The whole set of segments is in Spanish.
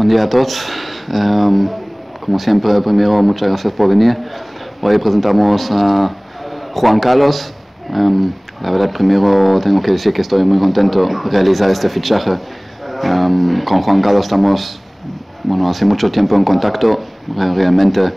Buen día a todos. Em, como siempre, primero, muchas gracias por venir. Hoy presentamos a Juan Carlos. Em, la verdad, primero tengo que decir que estoy muy contento de realizar este fichaje. Em, con Juan Carlos estamos, bueno, hace mucho tiempo en contacto. Realmente,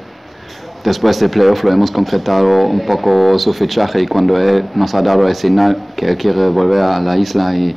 después del playoff lo hemos concretado un poco su fichaje y cuando él nos ha dado el señal que él quiere volver a la isla y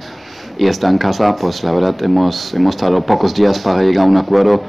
y está en casa, pues la verdad hemos, hemos tardado pocos días para llegar a un acuerdo,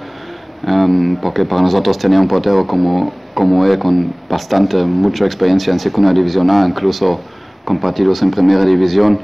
em, porque para nosotros tener un portero como, como él, con bastante, mucha experiencia en segunda división A, incluso con partidos en primera división,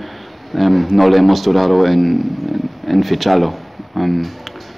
em, no le hemos dudado en, en, ficharlo. Em,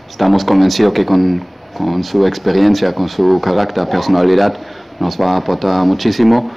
estamos convencidos que con, con su experiencia, con su carácter, personalidad, nos va a aportar muchísimo.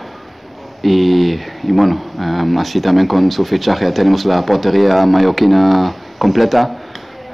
Y, bueno, em, así también con su fichaje tenemos la portería mallorquina completa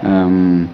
em,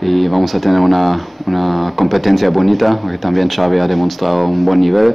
y vamos a tener una, una, competencia bonita, porque también Xavi ha demostrado un buen nivel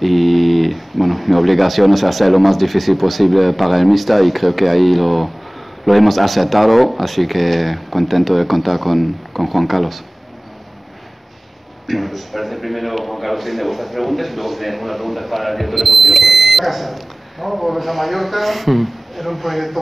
y bueno, mi obligación es hacer lo más difícil posible para el Mista y creo que ahí lo, lo hemos aceptado, así que contento de contar con, con Juan Carlos. Bueno, pues parece primero Juan Carlos tiene vuestras preguntas y luego si tienen alguna pregunta para el director deportivo. Pues... Casa, ¿no? Volves a Mallorca, hmm. era un proyecto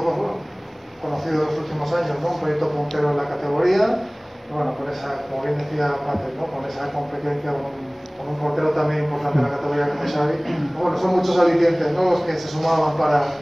conocido en los últimos años, ¿no? Un proyecto puntero en la categoría, bueno, con esa, como bien decía Pater, ¿no? Con esa competencia, con, con, un portero también importante en la categoría como Xavi. Bueno, son muchos alicientes, ¿no? Los que se sumaban para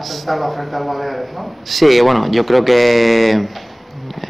aceptar la oferta al Baleares, ¿no? Sí, bueno, yo creo que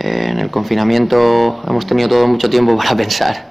eh, en el confinamiento hemos tenido todo mucho tiempo para pensar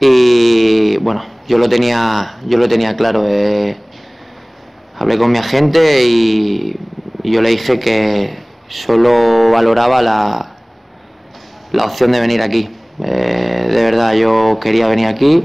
y bueno, yo lo tenía, yo lo tenía claro. Eh, hablé con mi agente y, yo le dije que solo valoraba la, la opción de venir aquí. Eh, de verdad, yo quería venir aquí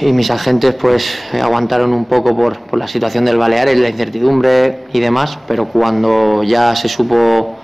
y mis agentes pues aguantaron un poco por, por la situación del Baleares, la incertidumbre y demás, pero cuando ya se supo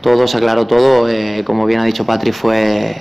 todo, se aclaró todo, eh, como bien ha dicho Patri, fue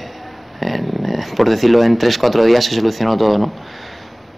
por decirlo, en 3-4 días se solucionó todo. ¿no?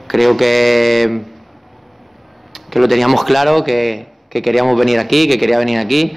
Creo que, que lo teníamos claro, que, queríamos venir aquí, que quería venir aquí,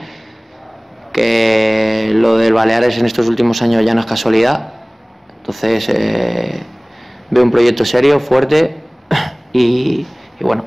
que lo del Baleares en estos últimos años ya no es casualidad. Entonces eh, veo un proyecto serio, fuerte y, bueno,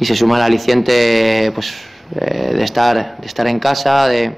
y se suma el aliciente pues, eh, de, estar, de estar en casa, de,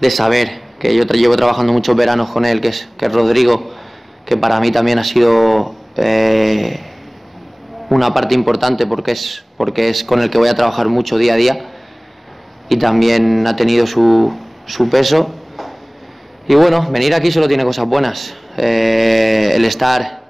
de saber que yo llevo trabajando muchos veranos con él, que es, que Rodrigo, que para mí también ha sido eh, una parte importante porque es, porque es con el que voy a trabajar mucho día a día y también ha tenido su, su peso. Y bueno, venir aquí solo tiene cosas buenas. Eh, el estar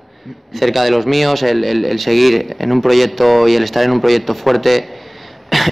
cerca de los míos, el, seguir en un proyecto y el estar en un proyecto fuerte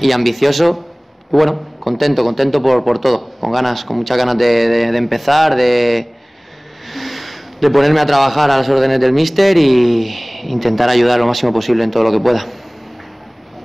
y ambicioso bueno, contento, contento por, por, todo, con ganas, con muchas ganas de, de, empezar, de, de, ponerme a trabajar a las órdenes del míster y intentar ayudar lo máximo posible en todo lo que pueda.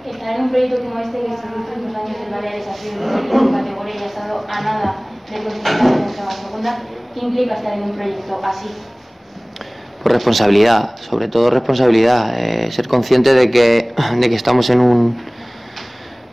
Estar en un proyecto como este, que estos últimos años el Baleares ha sido de categoría y ha estado a nada de clasificar en la segunda, ¿qué implica estar en un proyecto así? Pues responsabilidad, sobre todo responsabilidad, eh, ser consciente de que, de que estamos en un,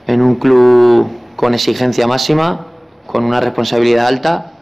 en un club con exigencia máxima, con una responsabilidad alta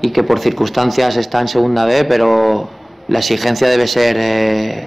y que por circunstancias está en segunda B, pero la exigencia debe ser eh,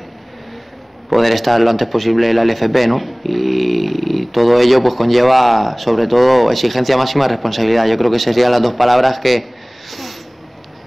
poder estar lo antes posible en la LFP, ¿no? Y, todo ello pues conlleva sobre todo exigencia máxima y responsabilidad. Yo creo que serían las dos palabras que,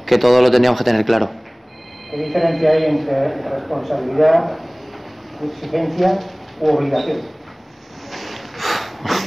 que todos lo tendríamos que tener claro. ¿Qué diferencia hay entre responsabilidad, exigencia u obligación?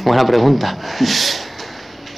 Buena pregunta.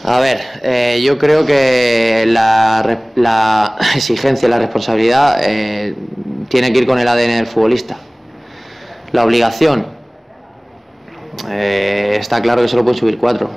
A ver, eh, yo creo que la, la, exigencia, la responsabilidad eh, tiene que ir con el ADN del futbolista. La obligación, eh, está claro que solo puede subir cuatro.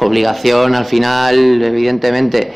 obligación, al final, evidentemente,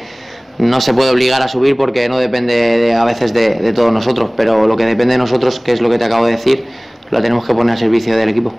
no se puede obligar a subir porque no depende a veces de, de todos nosotros, pero lo que depende de nosotros, que es lo que te acabo de decir, lo tenemos que poner al servicio del equipo.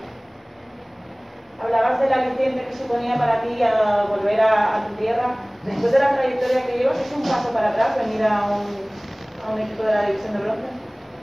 Después de la trayectoria que llevas, ¿es un paso para atrás venir a un, a un equipo de la división de bronce?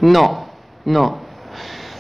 No, no.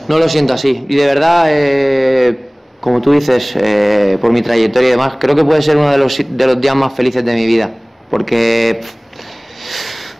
No lo siento así. Y de verdad, eh, como tú dices, eh, por mi trayectoria y demás, creo que puede ser uno de los, de los días más felices de mi vida, porque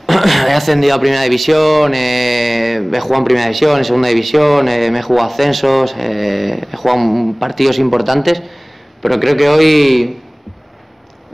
he ascendido a Primera División, he jugado en Primera División, en Segunda División, me he jugado ascensos, he jugado partidos importantes, pero creo que hoy...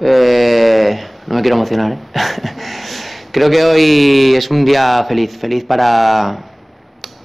Eh, no me quiero emocionar, ¿eh? creo que hoy es un día feliz, feliz para,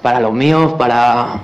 para los míos, para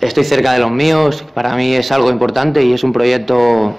estoy cerca de los míos, para mí es algo importante y es un proyecto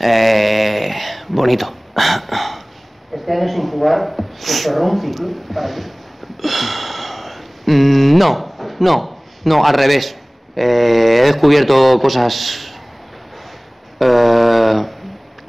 eh, bonito. ¿Este año sin jugar se cerró un ciclo para ti? Mm, no, no, no, al revés. Eh, he descubierto cosas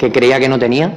que creía que no tenía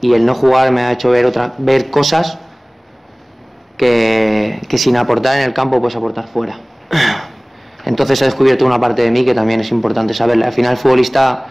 y el no jugar me ha hecho ver, otra, ver cosas que, que sin aportar en el campo puedes aportar fuera. Entonces he descubierto una parte de mí que también es importante saber. Al final el futbolista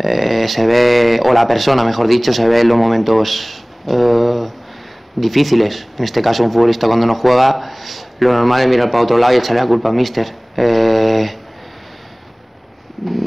eh, se ve, o la persona mejor dicho, se ve en los momentos eh, difíciles. En este caso un futbolista cuando no juega, lo normal es mirar para otro lado y echarle la culpa al míster. Eh,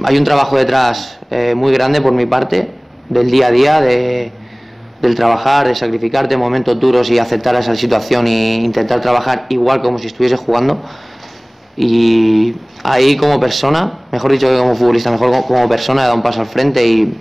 hay un trabajo detrás muy grande por mi parte, del día a día, de, del trabajar, de sacrificarte en momentos duros y aceptar esa situación e intentar trabajar igual como si estuviese jugando. Y ahí como persona, mejor dicho que como futbolista, mejor como persona he dado un paso al frente y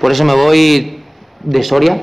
por eso me voy de Soria,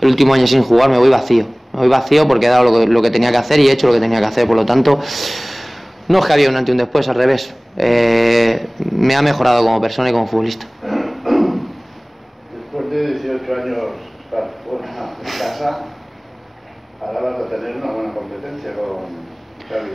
el último año sin jugar, me voy vacío. Me voy vacío porque he dado lo que, tenía que hacer y he hecho lo que tenía que hacer, por lo tanto, no es que había un antes y un después, al revés. Eh, me ha mejorado como persona y como futbolista. Después de 18 años estar fuera de casa, hablabas de tener una buena competencia con Xavi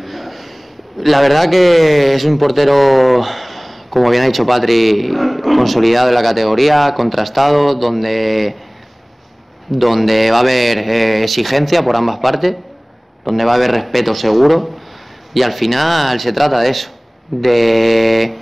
la verdad que es un portero, como bien ha dicho Patri, consolidado en la categoría, contrastado, donde, donde va a haber eh, exigencia por ambas partes, donde va a haber respeto seguro y al final se trata de eso, de,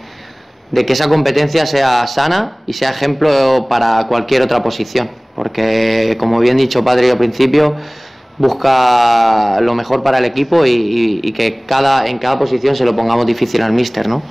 que esa competencia sea sana y sea ejemplo para cualquier otra posición, porque como bien dicho Patri al principio, busca lo mejor para el equipo y, que cada, en cada posición se lo pongamos difícil al míster, ¿no?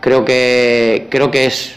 Creo que, creo que es,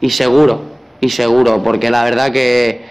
y seguro, y seguro, porque la verdad que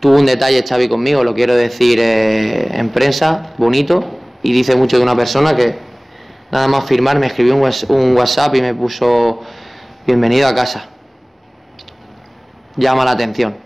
tuvo un detalle Xavi conmigo, lo quiero decir eh, en prensa, bonito, y dice mucho de una persona que nada más firmar me escribió un WhatsApp y me puso bienvenido a casa. Llama la atención,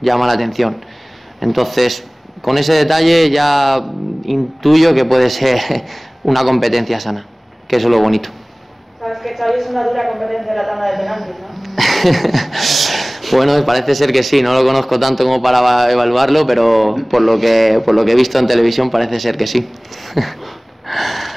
llama la atención. Entonces, con ese detalle ya intuyo que puede ser una competencia sana, que eso es lo bonito. Sabes que Xavi es una dura competencia en la tanda de penaltis, ¿no? bueno, parece ser que sí, no lo conozco tanto como para evaluarlo, pero por lo que, por lo que he visto en televisión parece ser que sí.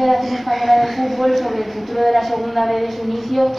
Federación Española de Fútbol sobre el futuro de la segunda vez de su inicio,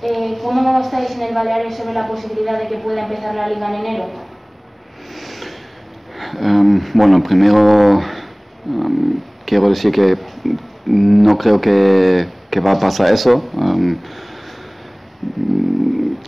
eh, ¿cómo estáis en el Baleares sobre la posibilidad de que pueda empezar la liga en enero? Em, bueno, primero em, quiero decir que no creo que, va a pasar eso. Um,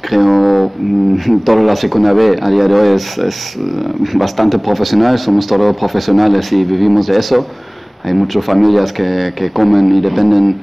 creo que toda la segunda B a día de hoy es, es, bastante profesional, somos todos profesionales y vivimos de eso. Hay muchas familias que, que comen y dependen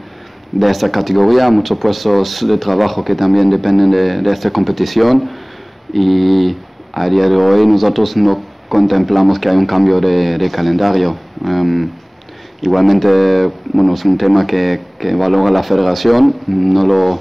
de esta categoría, muchos puestos de trabajo que también dependen de, de esta competición y a día de hoy nosotros no contemplamos que hay un cambio de, calendario. Em, igualmente, bueno, es un tema que, valora la federación, no lo,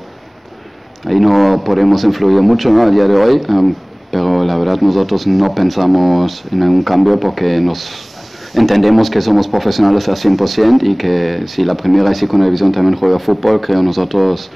ahí no podemos influir mucho ¿no? a día de hoy, em, pero la verdad nosotros no pensamos en un cambio porque nos entendemos que somos profesionales al 100% y que si la primera y segunda división también juega fútbol, creo nosotros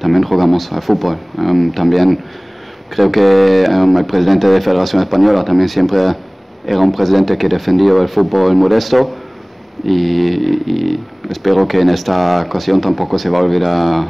también jugamos al fútbol. Em, también creo que el presidente de Federación Española también siempre era un presidente que defendía el fútbol modesto y, espero que en esta ocasión tampoco se va a olvidar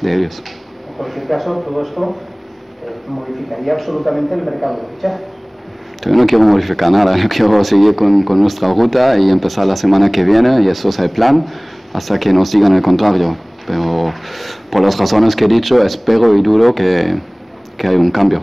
de ellos. En cualquier caso, todo esto eh, modificaría absolutamente el mercado de fichajes. Yo no quiero modificar nada, yo quiero seguir con, con, nuestra ruta y empezar la semana que viene y eso es el plan hasta que nos digan el contrario. Pero por las razones que he dicho, espero y dudo que, que hay un cambio.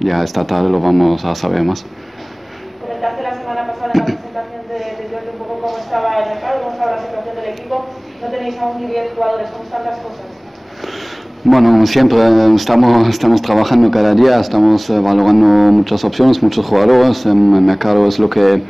Ya esta tarde lo vamos a saber más la semana pasada la presentación de, de un poco cómo estaba el mercado, cómo estaba la situación del equipo. No tenéis aún ni 10 jugadores, ¿cómo están las cosas? Bueno, siempre estamos, estamos trabajando cada día, estamos eh, valorando muchas opciones, muchos jugadores, el mercado es lo que,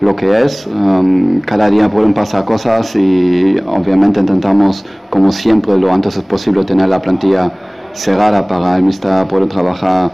lo que es, um, cada día pueden pasar cosas y obviamente intentamos, como siempre, lo antes es posible tener la plantilla cerrada para el Mister poder trabajar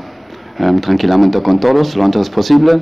um, tranquilamente con todos, lo antes posible,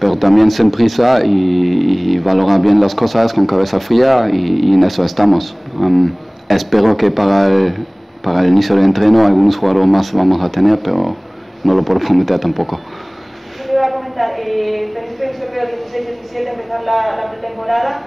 pero también sin prisa y, valorar bien las cosas con cabeza fría y, en eso estamos. Um, espero que para el para el inicio del entreno algunos jugadores más vamos a tener, pero no lo puedo prometer tampoco. Yo te iba a comentar, eh, tenéis previsto creo 16-17 empezar la, la pretemporada.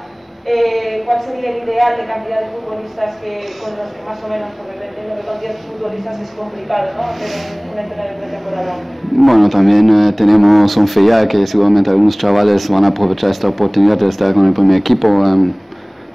Eh, ¿Cuál sería el ideal de cantidad de futbolistas que con los que más o menos, porque entiendo que con 10 futbolistas es complicado, ¿no? Un, entreno de pretemporada. Bueno, también eh, tenemos un FIA que seguramente algunos chavales van a aprovechar esta oportunidad de estar con el primer equipo. Um,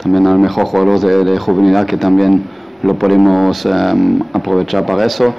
también al mejor jugador de, de juvenil que también lo podemos em, aprovechar para eso.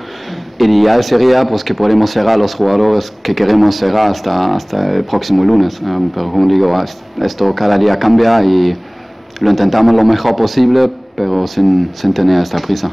Ideal sería pues, que podemos cerrar los jugadores que queremos cerrar hasta, hasta el próximo lunes. Em, pero como digo, esto cada día cambia y lo intentamos lo mejor posible, pero sin, sin tener esta prisa.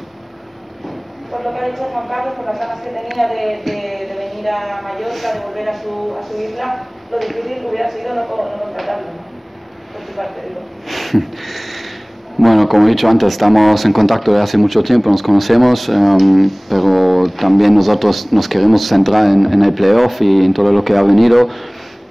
Por lo que ha dicho Juan Carlos, por las ganas que tenía de, de, venir a Mallorca, de volver a su, a su isla, lo difícil hubiera sido no, no contratarlo, por su parte, digo. Bueno, como he dicho antes, estamos en contacto desde hace mucho tiempo, nos conocemos, em, pero también nosotros nos queremos centrar en, el playoff y en todo lo que ha venido.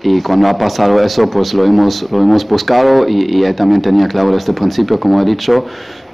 Y cuando ha pasado eso, pues lo hemos, lo hemos buscado y, él también tenía claro desde el principio, como he dicho,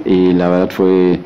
y la verdad fue,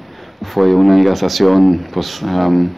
fue una negociación pues, em,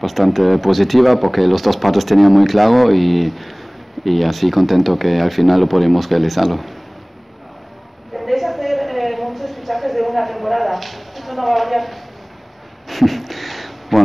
bastante positiva porque los dos partes tenían muy claro y, y así contento que al final lo podemos realizarlo.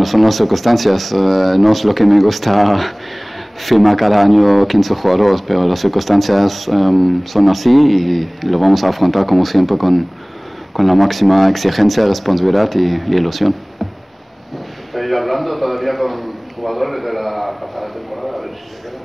Bueno, son las circunstancias. Eh, no es lo que me gusta firmar cada año 15 jugadores, pero las circunstancias em, son así y lo vamos a afrontar como siempre con, con la máxima exigencia, responsabilidad y, ilusión. ¿Estáis hablando todavía con jugadores de la pasada temporada? A ver si se queda.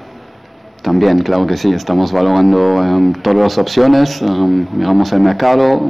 También, claro que sí, estamos valorando em, todas las opciones, em, miramos el mercado,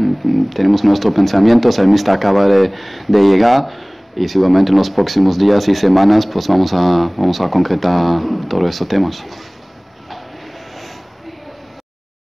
tenemos nuestros pensamientos, el Mister acaba de, de llegar y seguramente en los próximos días y semanas pues vamos a, vamos a concretar todos estos temas.